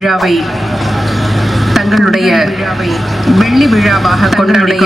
விழாவை தங்களுடைய வெள்ளி விழாவாக கொண்டாடி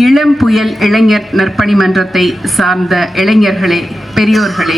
இளம் புயல் இளைஞர் நற்பணி மன்றத்தை சார்ந்த இளைஞர்களே பெரியோர்களே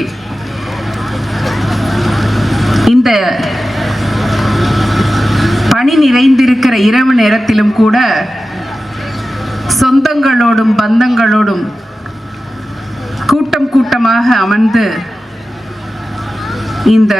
இந்த பணி நிறைந்திருக்கிற இரவு நேரத்திலும் கூட சொந்தங்களோடும் பந்தங்களோடும் கூட்டம் கூட்டமாக அமர்ந்து இந்த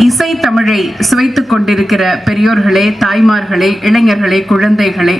இசை தமிழை சுவைத்துக் கொண்டிருக்கிற பெரியோர்களே தாய்மார்களே இளைஞர்களே குழந்தைகளே.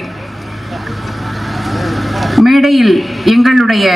மேடையில் எங்களுடைய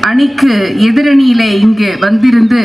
அணிக்கு எதிரணியிலே இங்கு வந்திருந்து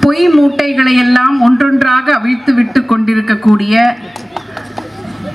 பொய் மூட்டைகளை எல்லாம் ஒன்றொன்றாக அவிழ்த்து விட்டு கொண்டிருக்கக்கூடிய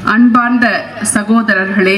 அன்பார்ந்த சகோதரர்களே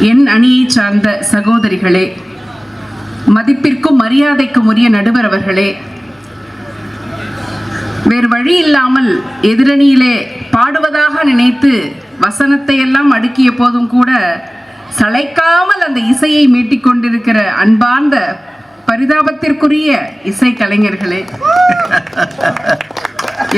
என் அணியை சார்ந்த சகோதரிகளே மதிப்பிற்கும் மரியாதைக்கும் உரிய நடுவர் அவர்களே வேறு வழி இல்லாமல் எதிரணியிலே பாடுவதாக நினைத்து வசனத்தை எல்லாம் அடுக்கிய போதும் கூட சளைக்காமல் அந்த இசையை மீட்டிக் கொண்டிருக்கிற அன்பார்ந்த பரிதாபத்திற்குரிய இசை கலைஞர்களே.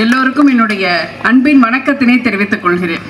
எல்லோருக்கும் என்னுடைய அன்பின் வணக்கத்தினை தெரிவித்துக் கொள்கிறேன்.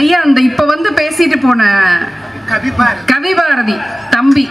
ஐயா அந்த இப்ப வந்து பேசிட்டு போன கவிபாரதி தம்பி.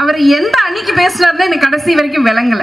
அவர் எந்த அன்னைக்கு பேசுறாருன்னு எனக்கு கடைசி வரைக்கும் விளங்கல.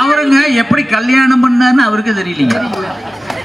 அவருங்க எப்படி கல்யாணம் பண்ணாருன்னு அவருக்கு தெரியலீங்க.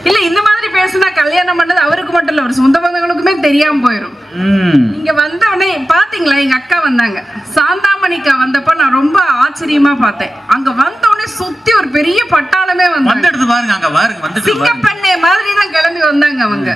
இல்ல இந்த மாதிரி பேசுனா கல்யாணம் பண்ணது அவருக்கு மட்டும் இல்ல அவர் சொந்த பந்தங்களுக்குமே தெரியாம போயிடும் ம். இங்க வந்த உடனே பாத்தீங்களா எங்க அக்கா வந்தாங்க. சாந்தாமணிக்கா வந்தப்ப நான் ரொம்ப ஆச்சரியமா பார்த்தேன். அங்க வந்த உடனே சுத்தி ஒரு பெரிய பட்டாளமே வந்துடுது பாருங்க அங்க பாருங்க பாருங்க. சிங்கப்பெண்ணே மாதிரி தான் கிளம்பி வந்தாங்க அவங்க.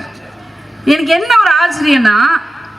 எனக்கு என்ன ஒரு ஆச்சரியம்னா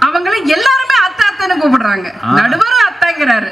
அவங்கள எல்லாருமே அத்தை அத்தைன்னு கூப்பிடுறாங்க. ஆ. நடுவரும் அத்தைங்கிறாரு?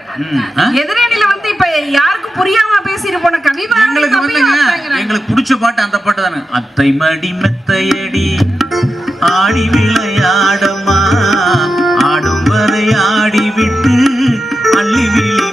எதிரணியில வந்து இப்ப யாருக்கும் புரியாம பேசிட்டு போன கவிதா எங்களுக்கு வந்துங்க. எங்களுக்கு பிடிச்ச பாட்டு அந்த பாட்டு தானே. அத்தை மடி மெத்தையடி ஆடி விளையாடமா ஆடும் வரை ஆடி விட்டு அள்ளி விழி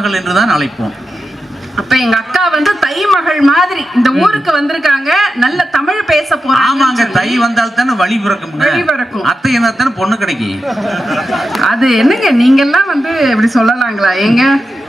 மகள் என்று தான் அழைப்போம். அப்ப எங்க அக்கா வந்து தை மகள் மாதிரி இந்த ஊருக்கு வந்திருக்காங்க. நல்ல தமிழ் பேச ஆமாங்க போறாங்க தை வந்தால் தானே வழி பிறக்கும் வழி பிறக்கும். அத்தை இருந்தால் தானே பொண்ணு கிடைக்கும் அது என்னங்க நீங்க எல்லாம் வந்து இப்படி சொல்லலாங்களா? ஏங்க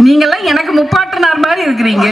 நீங்க எல்லாம் எனக்கு முப்பாட்டனார் மாதிரி இருக்கிறீங்க.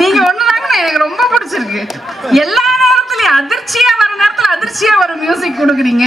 நீங்க ஒண்ணுதாங்க எனக்கு ரொம்ப பிடிச்சிருக்கு. எல்லா நேரத்துலயும் அதிர்ச்சியா வர நேரத்துல அதிர்ச்சியா ஒரு மியூசிக் கொடுக்குறீங்க.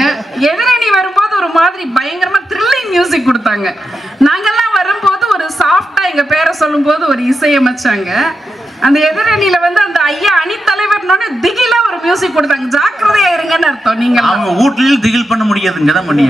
எதிரணி வரும்போது ஒரு மாதிரி பயங்கரமா த்ரில்லிங் மியூசிக் கொடுத்தாங்க. நாங்கெல்லாம் வரும்போது ஒரு சாஃப்டா எங்க பேரை சொல்லும்போது ஒரு இசையமைச்சாங்க. அந்த எதிரணியில வந்து அந்த ஐயா அணித்தலைவர்னோட திகிலா ஒரு மியூசிக் கொடுத்தாங்க. ஜாக்கிரதையா இருங்கன்னு அர்த்தம் நீங்க அவங்க வீட்லயும் திகில் பண்ண முடியாதுங்க தான் பண்ணி.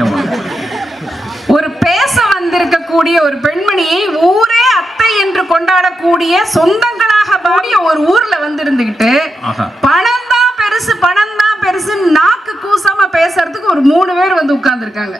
ஒரு பேச வந்திருக்கக்கூடிய ஒரு பெண்மணியை ஊரே அத்தை என்று கொண்டாடக்கூடிய சொந்தங்களாக பாடிய ஒரு ஊர்ல வந்திருந்துகிட்டு ஆஹா. பணம் தான் பெருசு பணம் தான் பெருசு நாக்கு கூசாம பேசுறதுக்கு ஒரு மூணு பேர் வந்து உட்கார்ந்துருக்காங்க.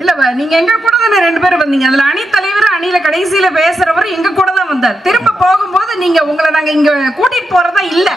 இல்ல வ- நீங்க எங்க கூட தானே ரெண்டு பேரும் வந்தீங்க? அதுல அணி அணியில கடைசியில பேசுறவர் எங்க கூட தான் வந்தார். திரும்ப போகும்போது நீங்க உங்களை நாங்க இங்க கூட்டிட்டு போறதா இல்ல.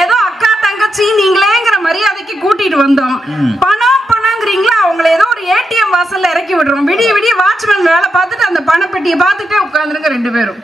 ஏதோ அக்கா தங்கச்சி நீங்களேங்கிற மரியாதைக்கு கூட்டிட்டு வந்தோம். பணம் பணங்கிறீங்களா? அவங்கள ஏதோ ஒரு ஏடிஎம் வாசல்ல இறக்கி விடுறோம். விடிய விடிய வாட்ச்மேன் வேலை பார்த்துட்டு அந்த பணப்பெட்டியை பார்த்துட்டே உட்கார்ந்துருங்க ரெண்டு பேரும்.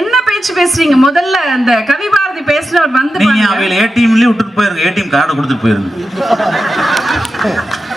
என்ன பேச்சு பேசுறீங்க? முதல்ல அந்த கவிபாரதி பேசினவர் வந்து நீங்க. அவையில ஏடிஎம்லயே விட்டுட்டு போயிருங்க. ஏடிஎம் கார்டை கொடுத்துட்டு போயிருங்க.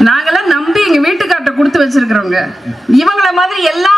நாங்கெல்லாம் நம்பி எங்க வீட்டுக்கார்ட்ட கொடுத்து வச்சிருக்கிறவங்க இவங்கள மாதிரி எல்லா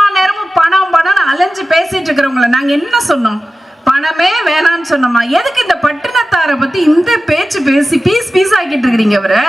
பணம் பணம் அலைஞ்சு பேசிட்டு இருக்கிறவங்கள நாங்க என்ன சொன்னோம்? பணமே வேணாம்னு சொன்னோமா எதுக்கு இந்த பட்டினத்தாரை பத்தி இந்த பேச்சு பேசி பீஸ் பீஸ் ஆக்கிட்டு இருக்கிறீங்க அவரை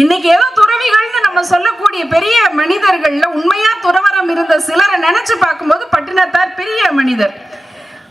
இன்னைக்கு ஏதோ துறவிகள்னு நம்ம சொல்லக்கூடிய பெரிய மனிதர்கள்ல உண்மையா துறவரம் இருந்த சிலரை நினைச்சு பார்க்கும்போது பட்டினத்தார் பெரிய மனிதர்.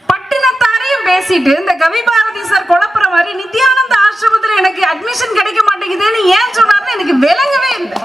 பட்டினத்தாரையும் பேசிட்டு இந்த கவிபாரதி சார் குழப்புற மாதிரி நித்யானந்த ஆசிரமத்துல எனக்கு அட்மிஷன் கிடைக்க மாட்டேங்குதுன்னு ஏன் சொன்னார்னு எனக்கு விளங்கவே இல்லை.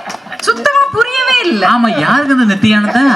சுத்தமா புரியவே இல்லை. ஆமா யாருக்கு அந்த நித்தியானதா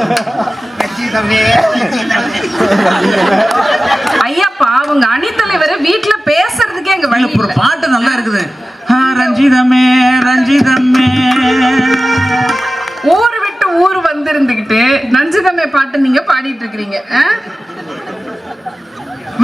ஐயாப்பா அவங்க அணித்தலைவர் வீட்டுல பேசுறதுக்கே எங்க வழி ஒரு. பாட்டு நல்லா இருக்குது ரஞ்சிதமே ரஞ்சிதமே ஊர் விட்டு ஊர் வந்திருந்துகிட்டு நஞ்சிதமே பாட்டு நீங்க பாடிட்டு இருக்கிறீங்க?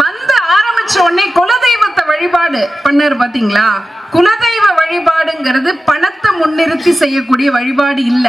வந்து ஆரம்பிச்ச உடனே குலதெய்வத்தை வழிபாடு பண்ணாரு பாத்தீங்களா குலதெய்வ வழிபாடுங்கிறது பணத்தை முன்னிறுத்தி செய்யக்கூடிய வழிபாடு இல்ல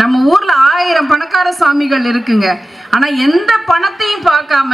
நம்ம ஊர்ல ஆயிரம் பணக்கார சாமிகள் இருக்குங்க. ஆனா எந்த பணத்தையும் பார்க்காம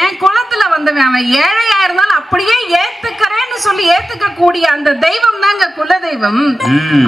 என் குலத்துல வந்தவன் அவன் ஏழையா இருந்தாலும் அப்படியே ஏத்துக்கிறேன்னு சொல்லி ஏத்துக்க கூடிய அந்த தெய்வம் தாங்க குலதெய்வம்.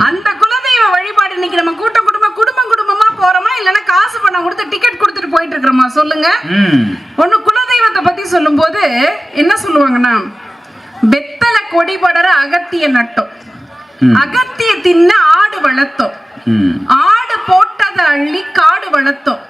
அந்த குலதெய்வ வழிபாடு இன்னைக்கு நம்ம கூட்ட குடும்ப குடும்பம் குடும்பமா போறோமா? இல்லைன்னா காசு பணம் கொடுத்து டிக்கெட் கொடுத்துட்டு போயிட்டு இருக்கிறோமா? சொல்லுங்க. ஒண்ணு குலதெய்வத்தை பத்தி சொல்லும்போது என்ன சொல்லுவாங்கன்னா வெத்தலை கொடி படர அகத்திய நட்டோம். அகத்திய தின்ன ஆடு வளர்த்தோம். ஆடு போட்டதை அள்ளி காடு வளர்த்தோம்.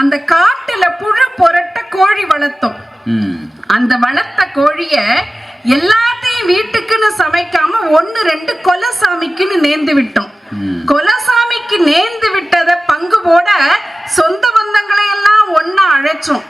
அந்த காட்டுல புழு புரட்ட கோழி வளர்த்தோம். அந்த வளர்த்த கோழிய எல்லாத்தையும் வீட்டுக்குன்னு சமைக்காம ஒண்ணு ரெண்டு கொலசாமிக்குன்னு நேர்ந்து விட்டோம். கொலசாமிக்கு நேர்ந்து விட்டத பங்கு போட சொந்த பந்தங்களை எல்லாம் ஒண்ணா அழைச்சோம்.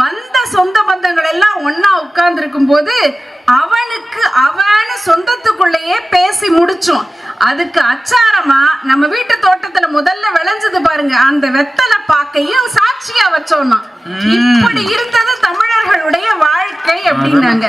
வந்த சொந்த பந்தங்கள் எல்லாம் ஒண்ணா உட்கார்ந்து இருக்கும் போது அவனுக்கு அவன்னு சொந்தத்துக்குள்ளேயே பேசி முடிச்சோம். அதுக்கு அச்சாரமா நம்ம வீட்டு தோட்டத்துல முதல்ல விளைஞ்சது பாருங்க அந்த வெத்தலை பாக்கையும் சாட்சியா வச்சோம்னா இப்படி இருந்தது தமிழர்களுடைய வாழ்க்கை அப்படின்னாங்க.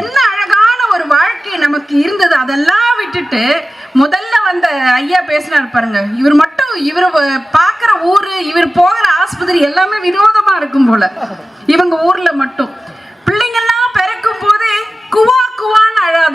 என்ன அழகான ஒரு வாழ்க்கை நமக்கு இருந்தது. அதெல்லாம் விட்டுட்டு முதல்ல வந்த ஐயா பேசினார் பாருங்க இவர் மட்டும் இவர் பாக்குற ஊரு இவர் போகிற ஆஸ்பத்திரி எல்லாமே வினோதமா இருக்கும் போல. இவங்க ஊர்ல மட்டும்.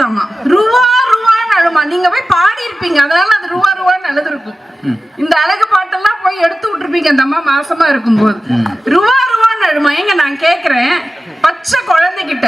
அழாதாமா ருவா ருவான்னு அழுமா. நீங்க போய் பாடி இருப்பீங்க அதனால அது ருவா ருவான்னு அழுதுருக்கும். இந்த அழகு பாட்டெல்லாம் போய் எடுத்து விட்டுருப்பீங்க. அந்த அம்மா மாசமா இருக்கும்போது. ருவா ருவான்னு அழுமா. ஏங்க நான் கேக்குறேன். பச்சை குழந்தைகிட்ட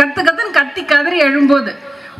கத்து கத்துன்னு கத்தி கதறி எழும்போது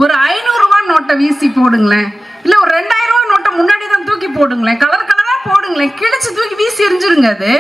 ஒரு ஐநூறு ரூபாய் நோட்டை வீசி போடுங்களேன். இல்ல ஒரு ரெண்டாயிரம் ரூபாய் நோட்டை முன்னாடி தான் தூக்கி போடுங்களேன். கலர் கலரா போடுங்களேன். கிழிச்சு தூக்கி வீசி எரிஞ்சிருங்க அது.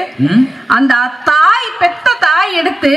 அந்த தாய் பெத்த தாய் எடுத்து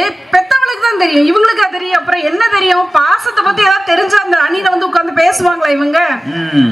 பெத்தவளுக்கு தான் தெரியும். இவங்களுக்கு தெரியும்? அப்புறம் என்ன தெரியும்? பாசத்தை பத்தி ஏதாவது தெரிஞ்ச அந்த அணியில வந்து உட்கார்ந்து பேசுவாங்களா இவங்க.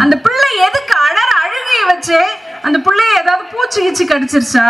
அந்த பிள்ளை எதுக்கு அழற அழுகைய வச்சு அந்த பிள்ளைய ஏதாவது பூச்சி கீச்சி கடிச்சிருச்சா?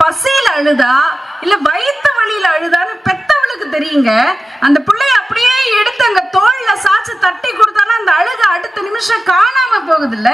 பசியில அழுதா? இல்ல வயித்து வலியில அழுதான்னு பெத்தவளுக்கு தெரியுங்க. அந்த பிள்ளைய அப்படியே எடுத்து அங்க தோல்ல சாச்சு தட்டி கொடுத்தாலும் அந்த அழுக அடுத்த நிமிஷம் காணாம போகுதுல்ல?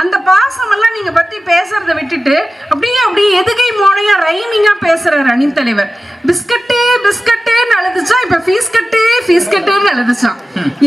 அந்த பாசம் எல்லாம் நீங்க பத்தி பேசுறத விட்டுட்டு அப்படியே அப்படியே எதுகை மோனையா ரைமிங்கா பேசுறாரு அணில் தலைவர் பிஸ்கட்டு பிஸ்கட்டுன்னு அழுதுச்சா இப்ப ஃபீஸ் கட்டு ஃபீஸ் கட்டுன்னு அழுதுச்சான்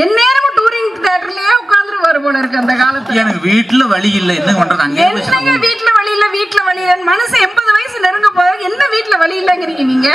எந்நேரமும் டூரிங் தியேட்டர்லயே உட்காந்துருவாரு போல இருக்கு அந்த காலத்துல. எனக்கு வீட்டுல வழி இல்லை? என்ன பண்றது? அங்கே என்னங்க. வீட்ல வழி இல்ல? வீட்ல வழி இல்ல? மனசு எண்பது வயசு நெருங்க போது என்ன வீட்ல வழி இல்லைங்கிறீங்க நீங்க?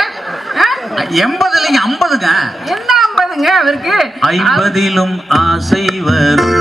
எண்பது இல்லைங்க ஐம்பதுங்க. என்ன ஐம்பதுங்க அவருக்கு? ஐம்பதிலும் ஆசை வரும்.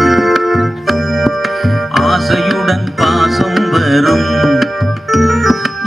ஆசையுடன் பாசம் வரும்.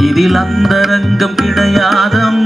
இதில் அந்தரங்கம் கிடையாதம்மா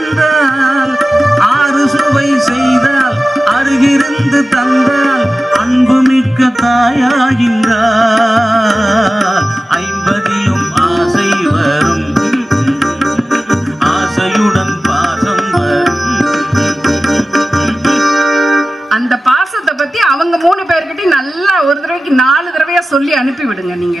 விடுங்க நீங்க.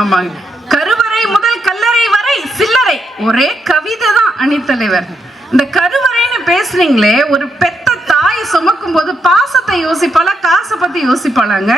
ஆமாங்க கருவறை முதல் கல்லறை வரை சில்லறை. ஒரே கவிதை தான் அணித்தலைவர் இந்த கருவறைன்னு பேசுனீங்களே ஒரு பெத்த தாய் சுமக்கும் போது பாசத்தை யோசிப்பாளா காசை பத்தி யோசிப்பாளாங்க?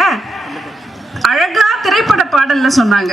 அழகா திரைப்பட பாடல்ல சொன்னாங்க.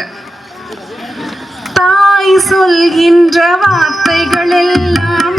தாய் சொல்கின்ற வார்த்தைகள் எல்லாம்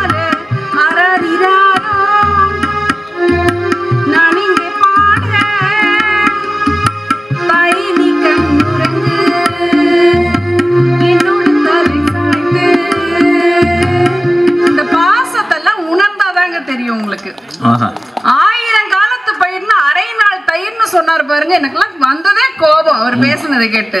பேசுனதை கேட்டு?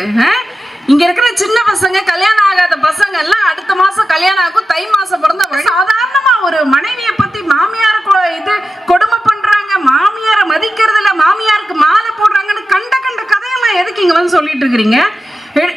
இங்க இருக்கிற சின்ன பசங்க கல்யாணம் ஆகாத பசங்க எல்லாம் அடுத்த மாசம் கல்யாணம் ஆகும். தை மாசம் பிறந்த சாதாரணமா ஒரு மனைவியை பத்தி மாமியார் இது கொடுமை பண்றாங்க மாமியாரை மதிக்கிறது இல்ல மாமியாருக்கு மாலை போடுறாங்கன்னு கண்ட கண்ட கதையெல்லாம் எதுக்கு இங்க வந்து சொல்லிட்டு இருக்கிறீங்க?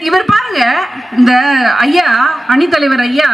இவர் பாருங்க இந்த ஐயா அணித்தலைவர் ஐயா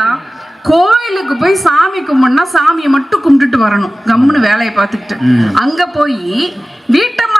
கோயிலுக்கு போய் சாமி கும்பிடனா சாமியை மட்டும் கும்பிட்டுட்டு வரணும். கம்முன்னு வேலையை பார்த்துக்கிட்டு. அங்க போய் சாமி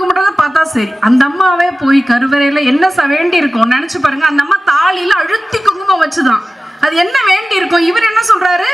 கும்பிடுறத பார்த்தா சரி. அந்த அம்மாவே போய் கருவறையில என்ன வேண்டி இருக்கும் நினைச்சு பாருங்க அந்த அம்மா தாலியில அழுத்தி குங்குமம் வச்சுதான். அது என்ன வேண்டி இருக்கும் இவர் என்ன சொல்றாரு?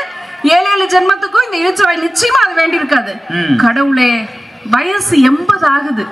ஏழு ஏழு ஜென்மத்துக்கும் இந்த இழிச்சவாய் நிச்சயமா அது வேண்டி இருக்காது கடவுளே வயசு எண்பது ஆகுது.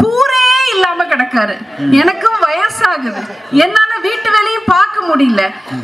கூரே இல்லாம கிடக்காரு. எனக்கும் வயசாகுது. என்னால வீட்டு வேலையும் பார்க்க முடியல.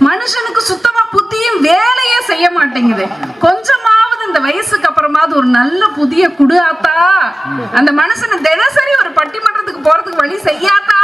மனுஷனுக்கு சுத்தமா புத்தியும் வேலையே செய்ய மாட்டேங்குது. கொஞ்சமாவது இந்த வயசுக்கு அப்புறமாவது ஒரு நல்ல புதிய குடு ஆத்தா. அந்த மனுஷனை தினசரி ஒரு பட்டிமன்றத்துக்கு போறதுக்கு வழி செய்யாதா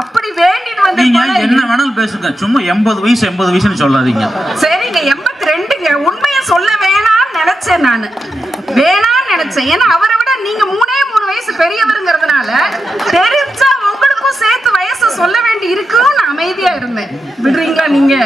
அப்படி வேண்டிட்டு வந்து நீங்க என்ன வேணாலும் பேசுங்க. சும்மா எண்பது வயசு எண்பது வயசுன்னு சொல்லாதீங்க. சரிங்க எண்பத்தி ரெண்டுங்க உண்மையை சொல்ல வேணாம்னு நினைச்சேன் நானு. வேணாம்னு நினைச்சேன். ஏன்னா அவரை விட நீங்க மூணே மூணு வயசு பெரியவருங்கிறதுனால தெரிஞ்சா உங்களுக்கும் சேர்த்து வயசு சொல்ல வேண்டி இருக்குன்னு நான் அமைதியா இருந்தேன். விடுறீங்களா நீங்க?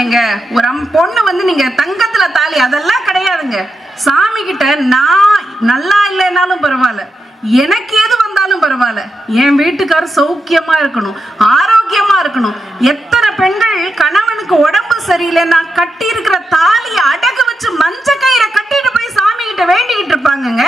பண்ணுங்க. ஒரு பொண்ணு வந்து நீங்க தங்கத்துல தாலி அதெல்லாம் கிடையாதுங்க. சாமி கிட்ட நான் நல்லா இல்லைனாலும் பரவாயில்ல. எனக்கு எது வந்தாலும் பரவாயில்ல. என் வீட்டுக்காரர் சௌக்கியமா இருக்கணும் ஆரோக்கியமா இருக்கணும். எத்தனை பெண்கள் கணவனுக்கு உடம்பு சரியில்லைன்னா கட்டி இருக்கிற தாலியை அடகு வச்சு மஞ்ச கயிறை கட்டிட்டு போய் சாமி கிட்ட வேண்டிக்கிட்டு இருப்பாங்கங்க.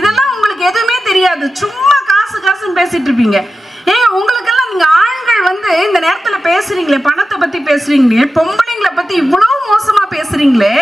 இதெல்லாம் உங்களுக்கு எதுவுமே தெரியாது. சும்மா காசு காசுன்னு பேசிட்டு இருப்பீங்க. ஏங்க உங்களுக்கெல்லாம் நீங்க ஆண்கள் வந்து இந்த நேரத்துல பேசுறீங்களே பணத்தை பத்தி பேசுறீங்களே பொம்பளைங்களை பத்தி இவ்வளவு மோசமா பேசுறீங்களே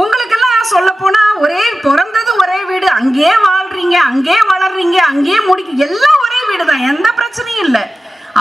உங்களுக்கெல்லாம் சொல்ல போனா ஒரே பிறந்தது ஒரே வீடு அங்கேயே வாழ்றீங்க அங்கேயே வளர்றீங்க அங்கேயே முடிக்க எல்லாம் ஒரே வீடு தான் எந்த பிரச்சனையும் இல்ல.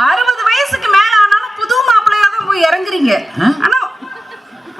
அறுபது வயசுக்கு மேல ஆனாலும் புது மாப்பிள்ளையா தான் போய் இறங்குறீங்க. ஆனா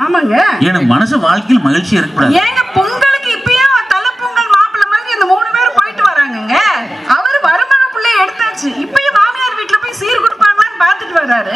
ஆமாங்க. எனக்கு மனசு வாழ்க்கையில் மகிழ்ச்சி இருக்கக்கூடாது. ஏங்க பொங்கலுக்கு இப்பயும் தலை பொங்கல் மாப்பிள்ளை மாதிரி இந்த மூணு பேரும் போயிட்டு வராங்கங்க அவர் வருமான பிள்ளை எடுத்தாச்சு இப்பயும் மாமியார் வீட்டுல போய் சீர் கொடுப்பாங்களான்னு பார்த்துட்டு வர்றாரு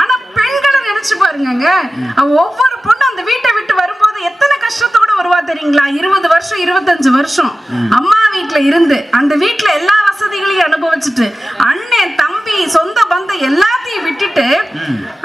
ஆனா பெண்களை நினைச்சு பாருங்கங்க அவ ஒவ்வொரு பொண்ணு அந்த வீட்டை விட்டு வரும்போது எத்தனை கஷ்டத்தோட வருவா தெரியுங்களா? இருபது வருஷம் இருபத்தஞ்சு வருஷம். அம்மா வீட்டுல இருந்து அந்த வீட்டுல எல்லா வசதிகளையும் அனுபவிச்சுட்டு அண்ணன் தம்பி சொந்த பந்தம் எல்லாத்தையும் விட்டுட்டு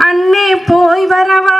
அண்ணே போய் வரவா?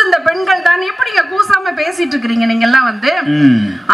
பிரிச்சது இந்த பெண்கள் தான். எப்படிங்க கூசாம பேசிட்டு இருக்கிறீங்க நீங்க எல்லாம் வந்து.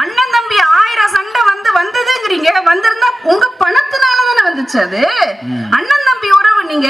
அண்ணன் தம்பி ஆயிரம் சண்டை வந்து வந்ததுங்கிறீங்க. வந்திருந்தா உங்க பணத்தினால தானே வந்துச்சு அது? அண்ணன் தம்பி உறவு நீங்க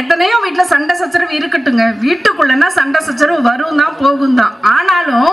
எத்தனையோ வீட்டுல சண்டை சச்சரவு இருக்கட்டுங்க. வீட்டுக்குள்ளனா சண்டை சச்சரவு வரும் தான் போகும் தான். ஆனாலும்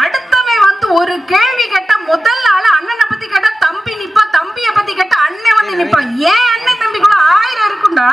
அடுத்தவன் வந்து ஒரு கேள்வி கேட்டா முதல் ஆளு அண்ணனை பத்தி கேட்டா தம்பி நிப்பா தம்பிய பத்தி கேட்டா அண்ணன் வந்து நிப்பா. ஏன் அண்ணன் தம்பிக்குள்ள ஆயிரம் இருக்கும்டா?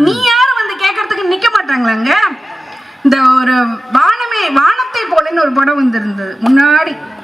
நீ யாரும் வந்து கேட்கறதுக்கு நிக்க மாட்டாங்களாங்க இந்த ஒரு வானமே வானத்தை போலன்னு ஒரு படம் வந்திருந்தது முன்னாடி வே-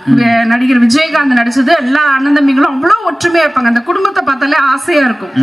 நடிகர் விஜயகாந்த் நடிச்சது எல்லா அண்ணன் தம்பிகளும் அவ்வளோ ஒற்றுமையா இருப்பாங்க. அந்த குடும்பத்தை பார்த்தாலே ஆசையா இருக்கும்.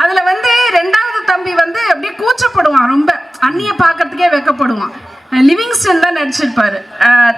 அதுல வந்து ரெண்டாவது தம்பி வந்து அப்படியே கூச்சப்படுவான் ரொம்ப. அண்ணிய பார்க்கறதுக்கே வெக்கப்படுவான். லிவிங்ஸ்டன் தான் நடிச்சிருப்பாரு.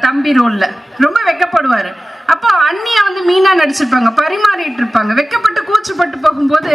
தம்பி ரோல்ல. ரொம்ப வெக்கப்படுவாரு. அப்போ அண்ணிய வந்து மீனா நடிச்சிருப்பாங்க. பரிமாறிட்டு இருப்பாங்க. வெக்கப்பட்டு கூச்சப்பட்டு போகும்போது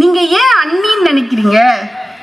நீங்க ஏன் அண்ணின்னு நினைக்கிறீங்க?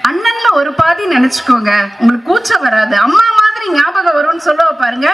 அண்ணன்ல ஒரு பாதி நினைச்சுக்கோங்க. உங்களுக்கு கூச்சம் வராது. அம்மா மாதிரி ஞாபகம் வரும்னு சொல்ல பாருங்க.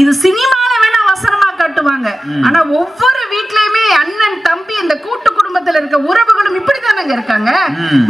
இது சினிமால வேணா வசனமா காட்டுவாங்க. ஆனா ஒவ்வொரு வீட்லயுமே அண்ணன் தம்பி இந்த கூட்டு குடும்பத்துல இருக்க உறவுகளும் இப்படிதானங்க இருக்காங்க.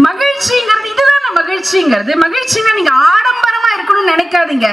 மகிழ்ச்சிங்கிறது இதுதானே மகிழ்ச்சிங்கிறது. மகிழ்ச்சின்னா நீங்க ஆடம்பரமா இருக்கணும்னு நினைக்காதீங்க.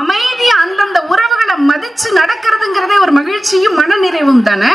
அமைதியா அந்தந்த உறவுகளை மதிச்சு நடக்கிறதுங்கிறதே ஒரு மகிழ்ச்சியும் மனநிறைவும் தானே.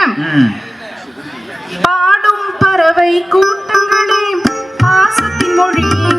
பாடும் பறவை கூட்டங்களே பாசத்தின் மொழியை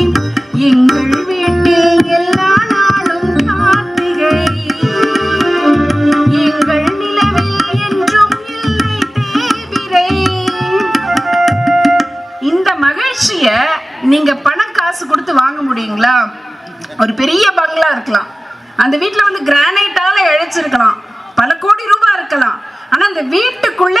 கிரானைட்டால இழைச்சிருக்கலாம் பல கோடி ரூபாய் இருக்கலாம். ஆனா அந்த வீட்டுக்குள்ள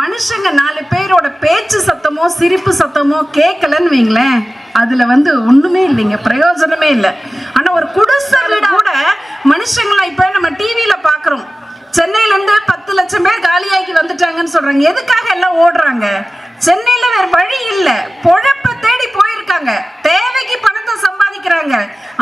மனுஷங்க நாலு பேரோட பேச்சு சத்தமோ சிரிப்பு சத்தமோ கேட்கலன்னு வைங்களேன். அதுல வந்து ஒண்ணுமே இல்லைங்க. பிரயோஜனமே இல்லை. ஆனா ஒரு குடிசை வீடு கூட மனுஷங்களை இப்ப நம்ம டிவியில பாக்குறோம். சென்னையில இருந்து பத்து லட்சம் பேர் காலியாக்கி வந்துட்டாங்கன்னு சொல்றாங்க. எதுக்காக எல்லாம் ஓடுறாங்க? சென்னையில வேற வழி இல்ல. பொழப்ப தேடி போயிருக்காங்க. தேவைக்கு பணத்தை சம்பாதிக்கிறாங்க.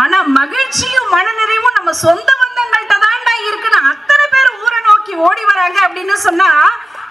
ஆனா மகிழ்ச்சியும் மனநிறைவும் நம்ம சொந்த பந்தங்கள்ட்ட தான்டா இருக்குன்னு அத்தனை பேர் ஊரை நோக்கி ஓடி வராங்க அப்படின்னு சொன்னா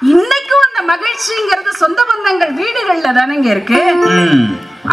இன்னைக்கும் அந்த மகிழ்ச்சிங்கிறது சொந்த பந்தங்கள் வீடுகள்ல தானேங்க இருக்கு.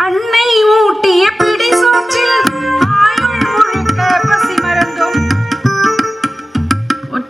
அன்னை ஊட்டிய பிடி சோற்றில் ஆயுள் முழுக்க பசி மறந்தோம் ஒ-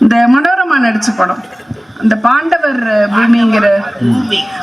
இந்த மனோரமா நடிச்ச படம் இந்த பாண்டவர் பூமிங்கிற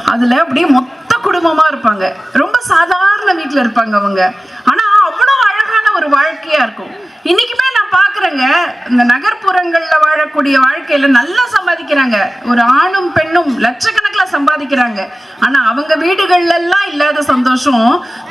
அதுல அப்படியே மொத்த குடும்பமா இருப்பாங்க. ரொம்ப சாதாரண வீட்ல இருப்பாங்க அவங்க. ஆனா அவ்வளவு அழகான ஒரு வாழ்க்கையா இருக்கும். இன்னைக்குமே நான் பாக்குறேங்க. இந்த நகர்ப்புறங்கள்ல வாழக்கூடிய வாழ்க்கையில நல்லா சம்பாதிக்கிறாங்க. ஒரு ஆணும் பெண்ணும் லட்சக்கணக்கில் சம்பாதிக்கிறாங்க. ஆனா அவங்க வீடுகள்ல எல்லாம் இல்லாத சந்தோஷம்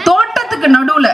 தோட்டத்துக்கு நடுவுல.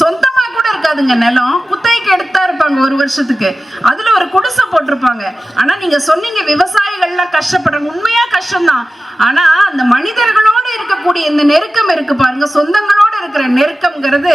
சொந்தமா கூட இருக்காதுங்க நிலம். குத்தகைக்கு எடுத்தா இருப்பாங்க ஒரு வருஷத்துக்கு. அதுல ஒரு குடிசை போட்டிருப்பாங்க. ஆனா நீங்க சொன்னீங்க விவசாயிகள்லாம் கஷ்டப்படுறாங்க. உண்மையா கஷ்டம்தான். ஆனா அந்த மனிதர்களோடு இருக்கக்கூடிய இந்த நெருக்கம் இருக்கு பாருங்க. சொந்தங்களோட இருக்கிற நெருக்கம்ங்கிறது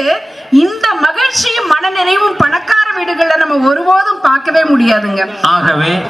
இந்த மகிழ்ச்சியும் மனநிறைவும் பணக்க வீடுகள்ல நம்ம ஒருபோதும் பார்க்கவே முடியாதுங்க. ஆகவே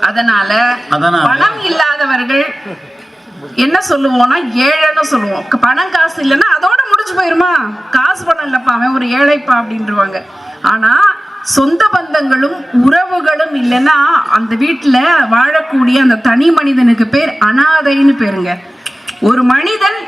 அதனால. பணம் இல்லாதவர்கள் என்ன சொல்லுவோம்னா ஏழைன்னு சொல்லுவோம். பணம் காசு இல்லைன்னா அதோட முடிஞ்சு போயிருமா? காசு பணம் இல்லப்பா அவன் ஒரு ஏழைப்பா அப்படின்றவாங்க. ஆனா சொந்த பந்தங்களும் உறவுகளும் இல்லைன்னா அந்த வீட்டுல வாழக்கூடிய அந்த தனி மனிதனுக்கு பேர் அனாதைன்னு பேருங்க. ஒரு மனிதன்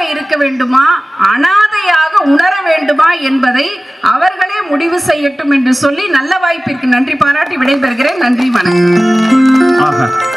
இருக்க வேண்டுமா? அனாதையாக உணர வேண்டுமா என்பதை அவர்களே முடிவு செய்யட்டும் என்று சொல்லி நல்ல வாய்ப்பிற்கு நன்றி பாராட்டி விடைபெறுகிறேன். நன்றி வணக்கம்.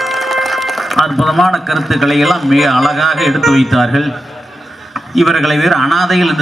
அற்புதமான கருத்துக்களை எல்லாம் மிக அழகாக எடுத்து வைத்தார்கள். இவர்களை வேறு அனாதைகள் என்று